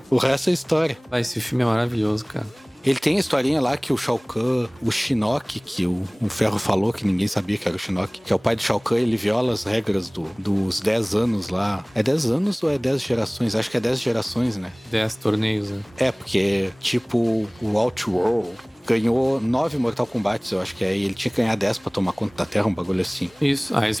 O resto é história. Ah, esse filme é maravilhoso, cara. Ele tem a historinha lá que o Shao Kahn, o Shinnok, que o, o Ferro falou que ninguém sabia que era o Shinnok, que é o pai do Shao Kahn, ele viola as regras do, dos 10 anos lá. É 10 anos ou é 10 gerações? Acho que é 10 gerações, né? 10 torneios, né? É, porque tipo o Outworld ganhou 9 Mortal Kombats, eu acho que é, e ele tinha que ganhar 10 pra tomar conta da Terra, um bagulho assim. Isso. Ah, eles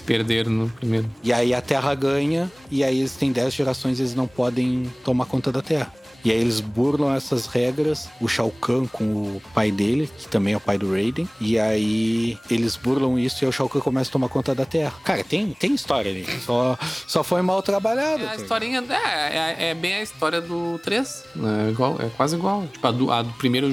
perderam no primeiro. E aí a Terra ganha, e aí eles têm 10 gerações, eles não podem tomar conta da Terra. E aí eles burlam essas regras, o Shao Kahn com o pai dele, que também é o pai do Raiden. E aí eles burlam isso e aí o Shao Kahn começa a tomar conta da Terra. Cara, tem, tem história ali. Só, só foi mal trabalhado. É a historinha. É, é, é bem a história do 3. É, igual, é quase igual. Tipo, a do, a do primeiro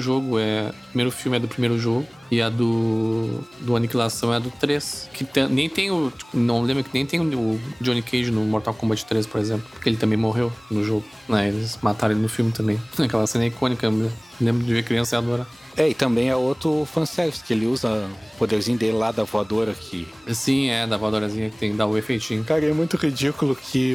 jogo é. O primeiro filme é do primeiro jogo. E a do. do Aniquilação é a do 3. Que tem- nem tem o. tipo, não lembro que nem tem o Johnny Cage no Mortal Kombat 3, por exemplo. Porque ele também morreu no jogo. Né? Eles mataram ele no filme também. Aquela cena é icônica. eu Lembro de ver criança e adorar. É, e também é outro fanservice, que ele usa o poderzinho dele lá da voadora que. Sim, é, da voadorazinha que tem, dá o efeitinho. Cara, é muito ridículo que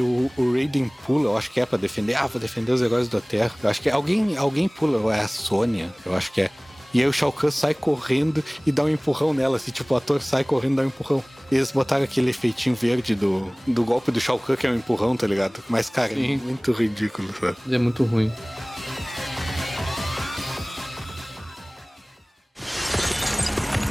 o, o Raiden pula, eu acho que é pra defender. Ah, vou defender os heróis da Terra. Eu acho que alguém, alguém pula, ou é a Sônia, eu acho que é. E aí o Shao Kahn sai correndo e dá um empurrão nela, assim, tipo, o ator sai correndo e dá um empurrão. E eles botaram aquele efeitinho verde do, do golpe do Shao Kahn, que é um empurrão, tá ligado? Mas, cara, é Sim. muito ridículo, sabe? É muito ruim.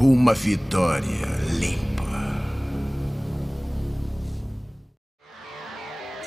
Uma vitória limpa.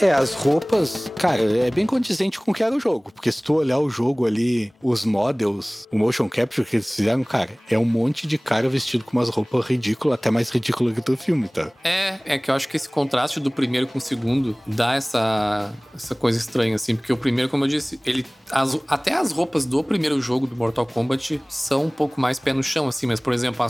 É, as roupas, cara, é bem condizente com o que era o jogo. Porque se tu olhar o jogo ali, os models, o motion capture que eles fizeram, cara, é um monte de cara vestido com umas roupas ridículas, até mais ridículas que do filme, tá? É, é que eu acho que esse contraste do primeiro com o segundo dá essa, essa coisa estranha, assim, porque o primeiro, como eu disse, ele. as- até as roupas do primeiro jogo do Mortal Kombat são um pouco mais pé no chão, assim, mas, por exemplo, a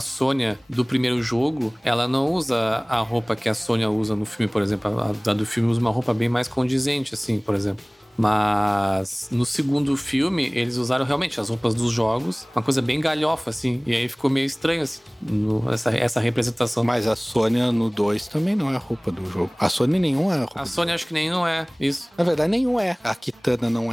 Sônia do primeiro jogo, ela não usa a roupa que a Sônia usa no filme, por exemplo. A, a do filme usa uma roupa bem mais condizente, assim, por exemplo. Mas no segundo filme, eles usaram realmente as roupas dos jogos, uma coisa bem galhofa, assim. E aí ficou meio estranho, assim, no- essa, essa representação. Mas a Sônia no 2 também não é a roupa do jogo. A Sônia nenhum é a roupa. A Sony acho que não é isso. Na verdade, nenhum é. A Kitana não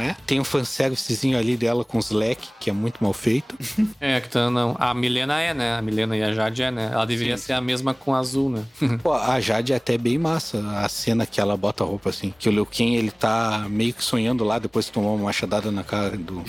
é. Tem um fanservicezinho ali dela com os leque, que é muito mal feito. É, que tá, não. A Milena é, né? A Milena e a Jade é, né? Ela deveria ser a mesma com a azul, né? Pô, a Jade é até bem massa, a cena que ela bota a roupa assim. Que o Liu Kang, ele tá meio que sonhando lá, depois de tomar uma machadada na cara do...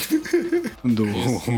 do...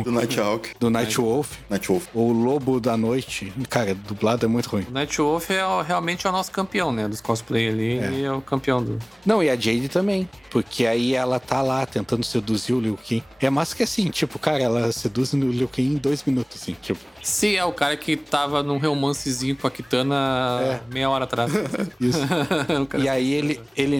Do Nighthawk. do Night Wolf. Nightwolf. O Lobo da Noite. Cara, dublado é muito ruim. O Night Wolf é o- realmente é o nosso campeão, né? Dos cosplay ali. Ele é o campeão do. Não, e a Jade também. Porque aí ela tá lá tentando seduzir o Liu Kang. É massa que assim, tipo, cara, ela seduz o Liu Kang em dois minutos, assim, tipo. Se é o cara que tava num romancezinho com a Kitana É. meia hora atrás. Isso. Cara- E aí ele, ele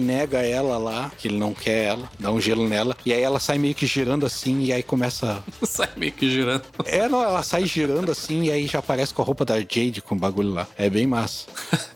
nega ela lá, que ele não quer ela, dá um gelo nela. E aí ela sai meio que girando assim, e aí começa. Sai meio que girando. É, não, ela sai girando assim, e aí já aparece com a roupa da Jade com o bagulho lá. É bem massa.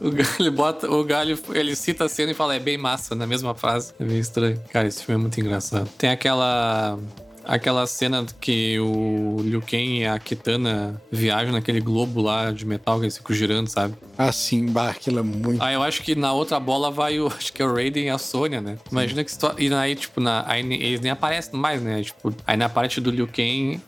O galho bota. O galho, ele cita a cena e fala, é bem massa, na mesma frase. É meio estranho. Cara, esse filme é muito engraçado. Tem aquela. Aquela cena que o Liu Kang e a Kitana viajam naquele globo lá de metal que eles ficam girando, sabe? Assim, bah, aquilo é muito. Aí eu acho que na outra bola vai o. Acho que é o Raiden e a Sônia, né? Imagina que situa- E aí, tipo, na, aí eles nem aparecem mais, né? Tipo, aí na parte do Liu Kang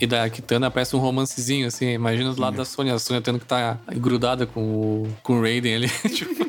e da Kitana aparece um romancezinho, assim. Imagina do lado da Sônia, a Sônia tendo que estar grudada com o, com o Raiden ali. tipo,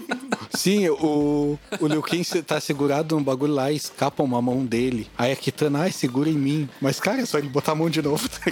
Sim, o, o Liu Kang tá segurado num bagulho lá e escapa uma mão dele. Aí a Kitana, ai, segura em mim. Mas, cara, é só ele botar a mão de novo. tá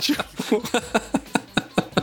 tipo,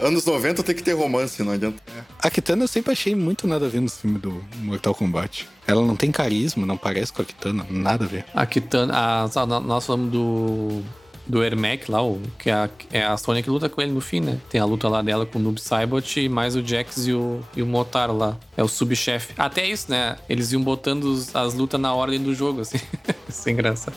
Anos 90 tem que ter romance, não adianta. a Kitana eu sempre achei muito nada a ver no filme do Mortal Kombat. Ela não tem carisma, não parece com a Kitana, nada a ver. a Kitana. A, a- nós falamos do. Do Ermac lá, o, que é a, é a Sônia que luta com ele no fim, né? Tem a luta lá dela com o Noob Saibot mais o Jax e o, e o Motaro lá. É o subchefe. Até isso, né? Eles iam botando as lutas na ordem do jogo, assim. Isso é engraçado.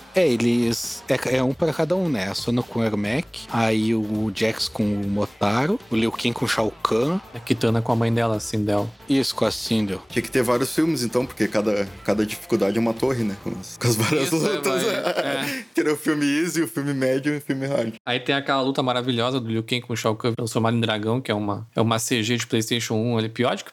É, eles. É, é um pra cada um, né? A Sona com o Ermac, aí o Jax com o Motaro, o Liu Kang com o Shao Kahn, A Kitana com a mãe dela, assim, dela. isso com a Sindel. Tinha que ter vários filmes, então, porque cada, cada dificuldade é uma torre, né? Com as, com as várias Isso, é, lutas. vai, é. Teria o filme easy, o filme médio e o filme hard. Aí tem aquela luta maravilhosa do Liu Kang com o Shao Kahn transformado em dragão, que é uma, é uma CG de PlayStation 1. Ele é pior do que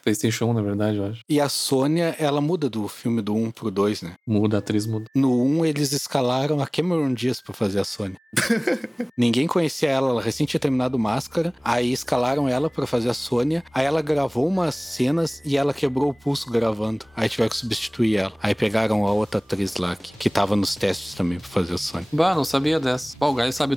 PlayStation 1, na verdade, eu acho. E a Sônia, ela muda do filme do 1 pro 2, né? Muda, a atriz muda. No 1, eles escalaram a Cameron Diaz pra fazer a Sônia. Ninguém conhecia ela, ela recém tinha terminado Máscara. Aí escalaram ela pra fazer a Sônia. Aí ela gravou umas cenas e ela quebrou o pulso gravando. Aí tiveram que substituir ela. Aí pegaram a outra atriz lá, que, que tava nos testes também pra fazer a Sônia. Bah, não sabia dessa. Pô, o Gai sabe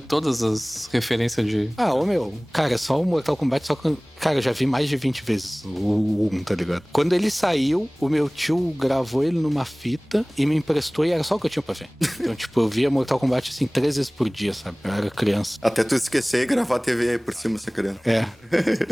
todas as referências de. Ah, ô meu, cara, só o Mortal Kombat, só que. Cara, eu já vi mais de 20 vezes o 1, tá ligado? Quando ele saiu, o meu tio gravou ele numa fita e me emprestou e era só o que eu tinha pra ver. Então, tipo, eu via Mortal Kombat assim três vezes por dia, sabe? Eu era criança. Até tu esquecer e gravar a TV aí por cima, você querendo. É.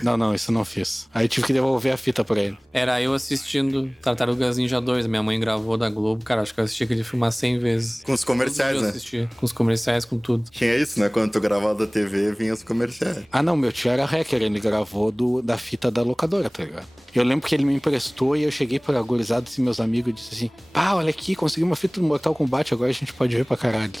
Não, não, isso eu não fiz. Aí tive que devolver a fita pra ele. Era eu assistindo Tartarugas Ninja 2. Minha mãe gravou da Globo. Cara, acho que eu assisti aquele filme umas 100 vezes. Com os comerciais, né? assisti, com os comerciais, com tudo. Tinha isso, né? Quando tu gravava da TV, vinha os comerciais. Ah, não, meu tio era hacker, ele gravou do, da fita da locadora, tá ligado? Eu lembro que ele me emprestou e eu cheguei pra gurizada e meus amigos e disse assim: pá, olha aqui, consegui uma fita do Mortal Kombat, agora a gente pode ver pra caralho, tá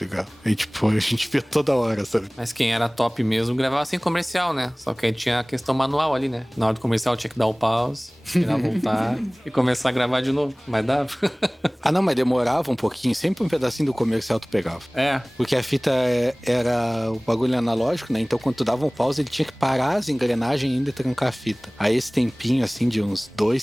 ligado? Aí, tipo, a gente vê toda hora, sabe? Mas quem era top mesmo gravava sem comercial, né? Só que aí tinha a questão manual ali, né? Na hora do comercial tinha que dar o pause, esperar voltar e começar a gravar de novo. Mas dava. Ah, não, mas demorava um pouquinho, sempre um pedacinho do comercial tu pegava. é. Porque a fita é- era o bagulho analógico, né? Então quando tu dava um pause, ele tinha que parar as engrenagens ainda e trancar a fita. Aí esse tempinho, assim, de uns dois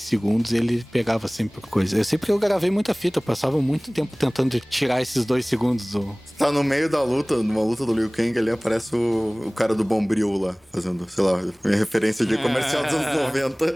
segundos, ele pegava sempre coisa. Eu sempre que eu gravei muita fita, eu passava muito tempo tentando tirar esses dois segundos do. Tá no meio da luta, numa luta do Liu Kang, ali aparece o, o cara do Bombril lá, fazendo, sei lá, minha referência de comercial dos anos 90.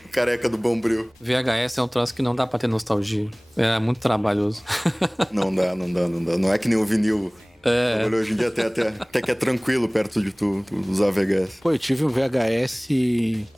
Careca do Bombril. VHS é um troço que não dá pra ter nostalgia. Era muito trabalhoso. Não dá, não dá, não dá. Não é que nem o vinil. É. Olha, Hoje em dia até, até, até que é tranquilo perto de tu, tu usar VHS. Pô, eu tive um VHS.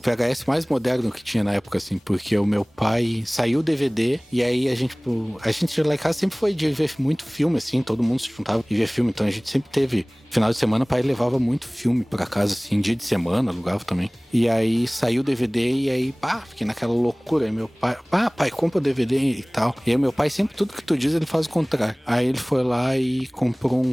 VHS mais moderno que tinha na época, assim, porque o meu pai saiu o DVD e aí a gente, pô, a gente lá em casa sempre foi de ver muito filme, assim, todo mundo se juntava e via filme, então a gente sempre teve. Final de semana, pai levava muito filme pra casa, assim, dia de semana, alugava também. E aí saiu o DVD e aí, pá, fiquei naquela loucura. Aí meu pai, pá, pai, compra o DVD e tal. E aí meu pai, sempre tudo que tu diz, ele faz o contrário. Aí ele foi lá e comprou um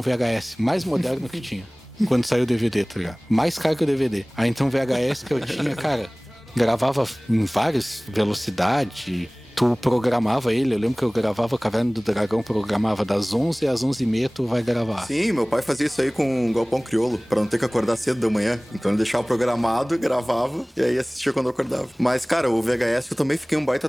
VHS mais moderno que tinha. Quando saiu o DVD, tá ligado? Mais caro que o DVD. Aí então o VHS que eu tinha, cara, gravava em várias velocidades. Tu programava ele, eu lembro que eu gravava Caverna do Dragão, programava das 11 às 11h30 tu vai gravar. Sim, meu pai fazia isso aí com o Galpão Criolo, pra não ter que acordar cedo da manhã. Então ele deixava programado, gravava e aí assistia quando eu acordava. Mas, cara, o VHS eu também fiquei um baita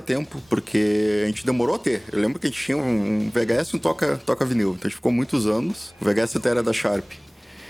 tempo, porque a gente demorou a ter. Eu lembro que a gente tinha um VHS e um toca, toca vinil. Então a gente ficou muitos anos. O VHS até era da Sharp.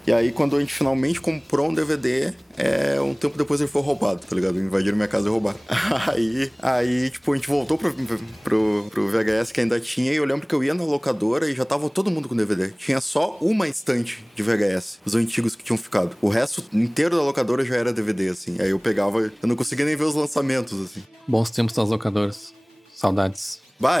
E aí, quando a gente finalmente comprou um DVD, é, um tempo depois ele foi roubado, tá ligado? Invadiram minha casa e roubaram. Aí, aí tipo, a gente voltou pro, pro, pro VHS que ainda tinha, e eu lembro que eu ia na locadora e já tava todo mundo com DVD. Tinha só uma estante de VHS, os antigos que tinham ficado. O resto inteiro da locadora já era DVD, assim. Aí eu pegava, eu não conseguia nem ver os lançamentos, assim. Bons tempos das locadoras. Saudades. Bah,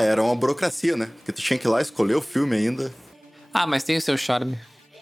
era uma burocracia, né? Porque tu tinha que ir lá escolher o filme ainda. Ah, mas tem o seu charme.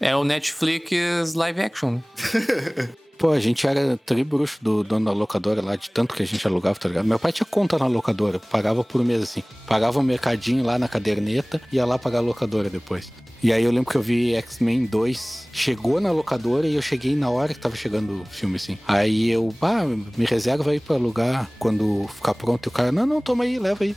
É o Netflix live action. Pô, a gente era tribruxo do dono da locadora lá, de tanto que a gente alugava, tá ligado? Meu pai tinha conta na locadora, pagava por mês assim. Pagava um mercadinho lá na caderneta, ia lá pagar a locadora depois. E aí eu lembro que eu vi X-Men 2, chegou na locadora e eu cheguei na hora que tava chegando o filme, assim. Aí eu, ah, me reserva aí pra alugar quando ficar pronto. E o cara, não, não, toma aí, leva aí,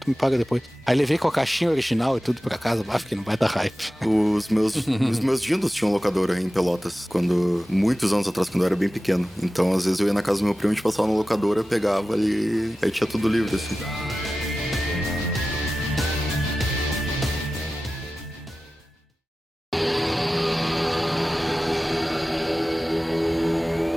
tu me paga depois. Aí levei com a caixinha original e tudo pra casa, ah, que não vai dar hype. Os meus, os meus dindos tinham locadora em Pelotas, quando muitos anos atrás, quando eu era bem pequeno. Então, às vezes eu ia na casa do meu primo, a gente passava na locadora, pegava ali, aí tinha tudo livre, assim.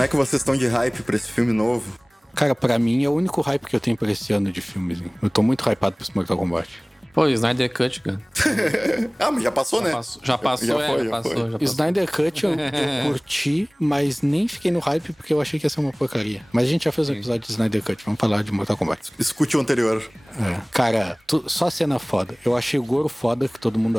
Como é que vocês estão de hype pra esse filme novo? Cara, pra mim é o único hype que eu tenho pra esse ano de filmes. hein? Eu tô muito hypado pra esse Mortal Kombat. Pô, Snyder Cut, cara. Ah, mas já passou, né? Passou- já passou, Já é, foi, já já passou, foi. já passou. Snyder Cut eu, eu curti, mas nem fiquei no hype porque eu achei que ia ser uma porcaria. Mas a gente já fez um episódio de Snyder Cut, vamos falar de Mortal Kombat. Escute o anterior. É. Cara, tu- só cena foda. Eu achei o Goro foda, que todo mundo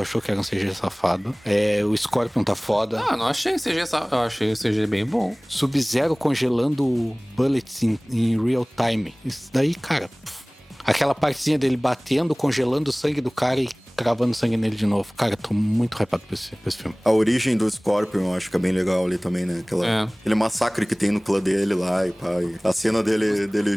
achou que era um CG safado. É, o Scorpion tá foda. Ah, não achei CG, sa- eu achei o CG bem bom. Sub-Zero congelando bullets em, em real time. Isso daí, cara. pff. Aquela partezinha dele batendo, congelando o sangue do cara e cravando sangue nele de novo. Cara, tô muito hypado pra esse, pra esse filme. A origem do Scorpion eu acho que é bem legal ali também, né? Aquela, É. Aquele massacre que tem no clã dele lá e pá. e a cena dele, dele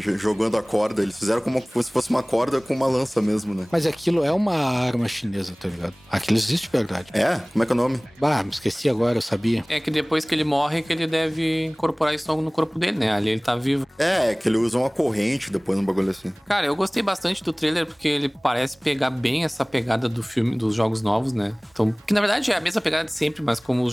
jogando a corda, eles fizeram como se fosse uma corda com uma lança mesmo, né? Mas aquilo é uma arma chinesa, tá ligado? Aquilo existe de verdade. É? Como é que é o nome? Bah, me esqueci agora, eu sabia. É que depois que ele morre, que ele deve incorporar isso no corpo dele, né? Ali ele tá vivo. É, que ele usa uma corrente depois, um bagulho assim. Cara, eu gostei bastante do trailer porque ele parece pegar bem essa pegada do filme, dos jogos novos, né? Então, que na verdade é a mesma pegada de sempre, mas como os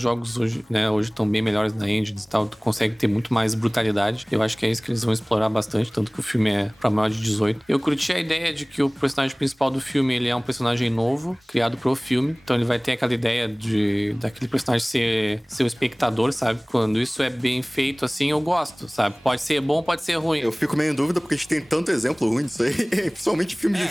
jogos hoje, né, hoje estão bem melhores na engine e tal, tu consegue ter muito mais brutalidade. Eu acho que é isso que eles vão explorar bastante, tanto que o filme é pra maior de 18. Eu curti a ideia de que o personagem principal do filme, ele é um personagem novo, criado pro filme. Então ele vai ter aquela ideia de daquele personagem ser, o espectador, sabe? Quando isso é bem feito assim, eu gosto, sabe? Pode ser bom, pode ser ruim. Eu fico meio em dúvida porque a gente tem tanto exemplo ruim disso aí, principalmente filme É, de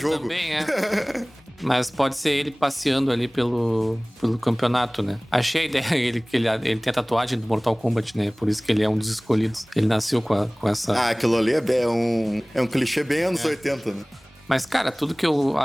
jogo. Também é. Mas pode ser ele passeando ali pelo, pelo campeonato, né? Achei a ideia ele, que ele, ele tem a tatuagem do Mortal Kombat, né? Por isso que ele é um dos escolhidos. Ele nasceu com, a- com essa. Ah, aquilo ali é, bem- é um, é um clichê bem anos 80, né? Mas, cara, tudo que eu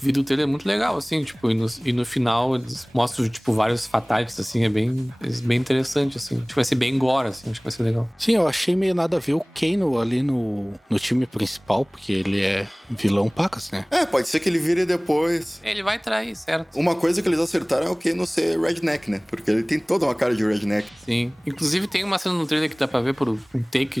vi do trailer é muito legal, assim, tipo, e no, e no final eles mostram, tipo, vários fatalities, assim, é bem, é bem interessante, assim. Acho que vai ser bem gore, assim, acho que vai ser legal. Sim, eu achei meio nada a ver o Kano ali no, no time principal, porque ele é vilão pacas, né? É, pode ser que ele vire depois. Ele vai trair, certo? Uma coisa que eles acertaram é o não ser redneck, né? Porque ele tem toda uma cara de redneck. Sim. Inclusive tem uma cena no trailer que dá pra ver por um take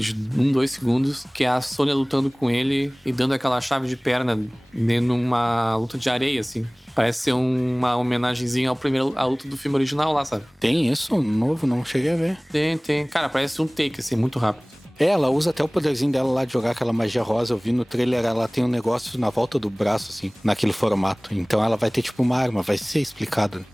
de um, dois segundos, que é a Sônia lutando com ele e dando aquela chave de perna ne- numa luta de areia, assim. Parece ser uma homenagenzinha ao primeiro, à luta do filme original lá, sabe? Tem isso novo, não cheguei a ver. Tem, tem. Cara, parece um take, assim, muito rápido. É, ela usa até o poderzinho dela lá de jogar aquela magia rosa. Eu vi no trailer, ela tem um negócio na volta do braço, assim, naquele formato. Então ela vai ter tipo uma arma, vai ser explicado.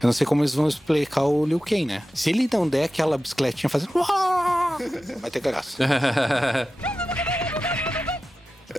Eu não sei como eles vão explicar o Liu Kang, né? Se ele não der aquela bicicletinha fazendo. Vai ter graça.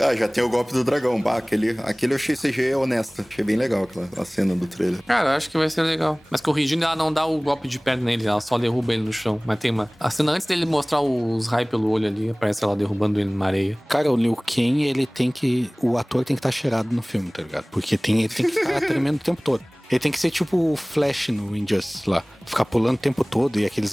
Ah, já tem o golpe do dragão. Bah, aquele, aquele eu achei CG honesto. Achei bem legal aquela a cena do trailer. Cara, eu acho que vai ser legal. Mas corrigindo, ela não dá o golpe de perna nele, ela só derruba ele no chão. Mas tem uma. A cena antes dele mostrar os raios pelo olho ali, aparece ela derrubando ele numa areia. Cara, o Liu Kang, ele tem que. O ator tem que estar cheirado no filme, tá ligado? Porque tem, ele tem que ficar tremendo o tempo todo. Ele tem que ser tipo o Flash no Injustice lá. Ficar pulando o tempo todo e aqueles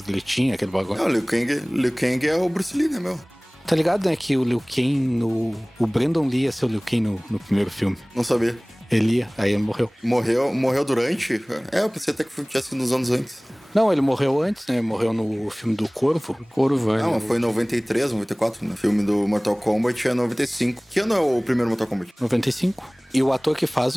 gritinhos, aquele bagulho. Não, Liu Kang, Liu Kang é o Bruce Lee, né, meu? Tá ligado, né? Que o Liu Kang no. O Brandon Lee ia ser o Liu Kang no, no primeiro filme. Não sabia. Ele ia, aí ele morreu. Morreu, morreu durante? É, eu pensei até que tinha sido nos anos antes. Não, ele morreu antes, né? Morreu no filme do Corvo. Corvani. Ah, mas foi em 93, 94, né? O filme do Mortal Kombat é 95. Que ano é o primeiro Mortal Kombat? 95. E o ator que faz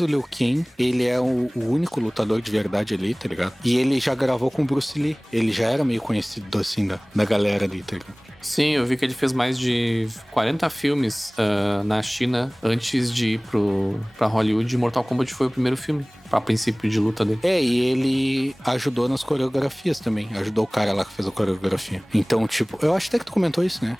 o Liu Kang, ele é o, o único lutador de verdade ali, tá ligado? E ele já gravou com o Bruce Lee. Ele já era meio conhecido, assim, da, da galera ali, tá ligado? Sim, eu vi que ele fez mais de 40 filmes ah, na China antes de ir pro, pra Hollywood. e Mortal Kombat foi o primeiro filme. A princípio de luta dele. É, e ele ajudou nas coreografias também. Ajudou o cara lá que fez a coreografia. Então, tipo, eu acho até que tu comentou isso, né?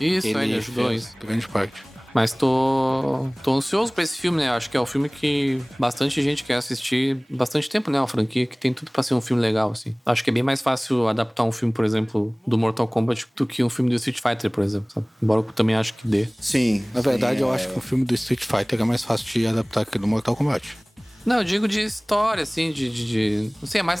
Isso, ele ajudou fez isso. Grande parte. Mas tô, tô ansioso pra esse filme, né? Acho que é um filme que bastante gente quer assistir bastante tempo, né? Uma franquia que tem tudo pra ser um filme legal, assim. Acho que é bem mais fácil adaptar um filme, por exemplo, do Mortal Kombat do que um filme do Street Fighter, por exemplo, sabe? Embora eu também acho que dê. Sim. Na verdade, sim, eu é- acho que o filme do Street Fighter é mais fácil de adaptar que do Mortal Kombat. Não, eu digo de história, assim, de, de, de- Não sei, é mais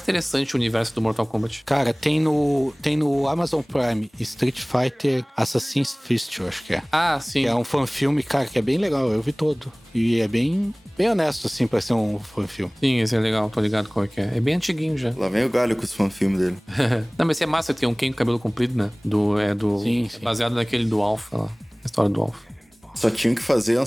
interessante o universo do Mortal Kombat. Cara, tem no, tem no Amazon Prime Street Fighter Assassin's Fist, eu acho que é. Ah, sim. Que é um fanfilme, cara, que é bem legal. Eu vi todo. E é bem, bem honesto, assim, pra ser um fanfilme. Sim, esse é legal, tô ligado qual é que é. É bem antiguinho já. Lá vem o galho com os fanfilmes dele. Não, mas esse é massa, tem um Ken com cabelo comprido, né? Do, é do. Sim, é sim. baseado naquele do Alpha lá. A história do Alpha. Só tinham que fazer a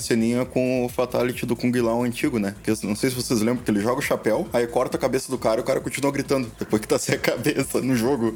ceninha com o Fatality do Kung Lao antigo, né? Porque não sei se vocês lembram que ele joga o chapéu, aí corta a cabeça do cara e o cara continua gritando. Depois que tá sem a cabeça no jogo.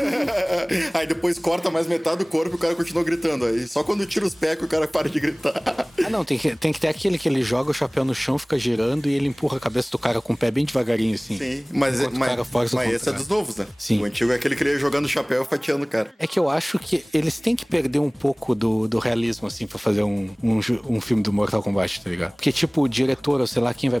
aí depois corta mais metade do corpo e o cara continua gritando. Aí só quando tira os pés que o cara para de gritar. Ah, não, tem que, tem que ter aquele que ele joga o chapéu no chão, fica girando e ele empurra a cabeça do cara com o pé bem devagarinho, assim. Sim, mas, o mas, mas esse é dos novos, né? Sim. O antigo é aquele que ele ia jogando o chapéu e fatiando o cara. É que eu acho que eles têm que perder um pouco do, do realismo, assim, pra fazer um, um, um filme do Mortal Kombat, tá ligado? Porque, tipo, o diretor, ou sei lá quem vai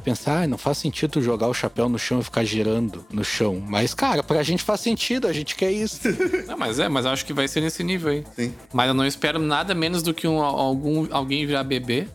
pensar, ah, não faz sentido jogar o chapéu no chão e ficar girando no chão. Mas, cara, pra gente faz sentido, a gente quer isso. Não, mas é, mas eu acho que vai ser nesse nível aí. Sim. Mas eu não espero nada menos do que um, algum, alguém virar bebê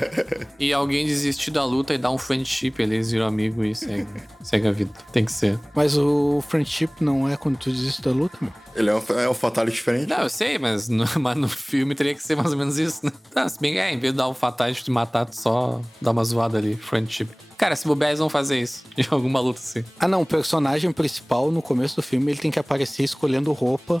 e alguém desistir da luta e dar um friendship, eles viram amigo e segue, segue a vida. Tem que ser. Mas o friendship não é quando tu desiste da luta, meu. Ele é um, é um Fatality diferente. Não, eu sei, mas no, mas no filme teria que ser mais ou menos isso, né? Tá, se bem que é, em vez de dar um fatality de matar, tu só dá uma zoada ali, friendship. Cara, se bobear, eles vão fazer isso. Em alguma luta assim. Ah, não, o personagem principal no começo do filme ele tem que aparecer escolhendo roupa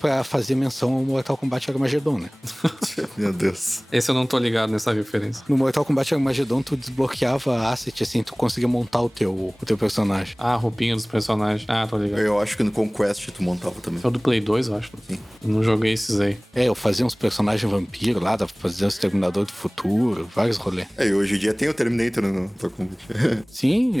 pra fazer menção ao Mortal Kombat Armageddon, né? Meu Deus. Esse eu não tô ligado nessa referência. No Mortal Kombat Armageddon, tu desbloqueava asset, assim, tu conseguia montar o teu, o teu personagem. Ah, a roupinha dos personagens. Ah, tô ligado. Eu acho que no Conquest tu montava também. É o do Play 2, eu acho. Sim. Eu não joguei esses aí. É, eu fazia uns personagens vampiro lá, dava pra fazer um Exterminador do Futuro, vários rolês. É, e hoje em dia tem o Terminator no Mortal Kombat. Sim,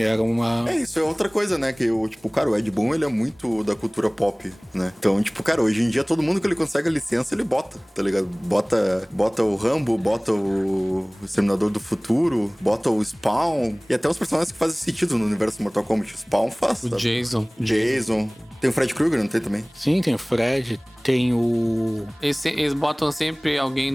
era uma... É, isso é outra coisa, né? Que o, tipo, cara, o Ed Boon, ele é muito da cultura pop, né? Então, tipo, cara, hoje em dia todo mundo que ele consegue a licença, ele bota, tá ligado? Bota, bota o Rambo, bota o Exterminador do Futuro, bota o Spawn, e até os personagens que fazem sentido no universo Mortal Kombat. O Spawn faz, O sabe? Jason. Jason. Tem o Fred Krueger, não tem também? Sim, tem o Fred, tem o... Eles, botam sempre alguém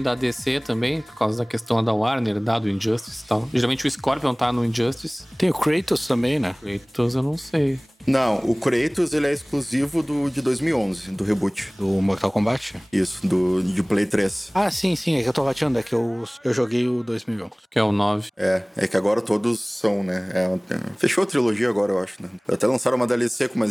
da DC também, por causa da questão da Warner, dado o Injustice e tal. Geralmente o Scorpion tá no Injustice. Tem o Kratos também, né? Kratos eu não sei. Não, o Kratos, ele é exclusivo do, de 2011, do reboot. Do Mortal Kombat. Isso, do, de Play 3. Ah, sim, sim, é que eu tô rateando, é que eu, eu joguei o 2011. Que é o 9. É, é que agora todos são, né? É, é, fechou a trilogia agora, eu acho, né? Até lançaram uma DLC com mais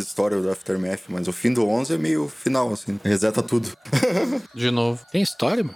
história do Aftermath, mas o fim do 11 é meio final, assim. Reseta tudo. De novo. Tem história, meu?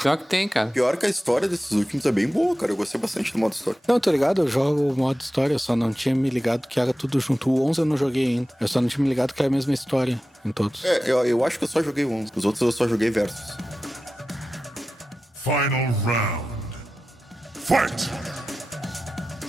Pior que tem, cara. Pior que a história desses últimos é bem boa, cara. Eu gostei bastante do modo história. Não, tô ligado, eu jogo o modo história, eu só não tinha me ligado que era tudo junto. O 11 eu não joguei ainda. Eu só não tinha me ligado que era a mesma história em todos. É, eu, eu acho que eu só joguei o 11. Os outros eu só joguei versus. Final round. Fight!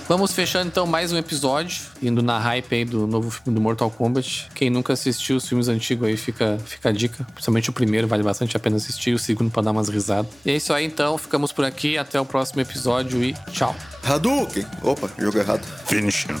Vamos fechando então mais um episódio, indo na hype aí do novo filme do Mortal Kombat. Quem nunca assistiu os filmes antigos aí, fica, fica a dica. Principalmente o primeiro, vale bastante a pena assistir. O segundo pra dar umas risadas. E é isso aí então, ficamos por aqui. Até o próximo episódio e tchau. Hadouken! Opa, jogo errado. Finish him.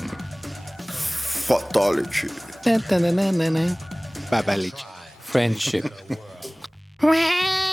Fatality. Babalit. Friendship.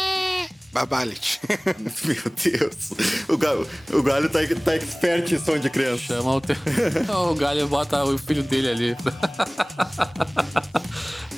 Babalit. Meu Deus. O galho, o galho tá, tá expert em som de criança. Chama o teu. o Galho bota o filho dele ali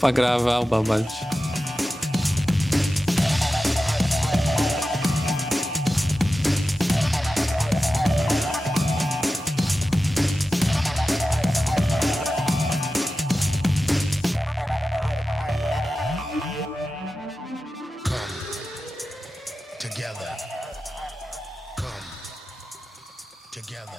pra, gravar o babate.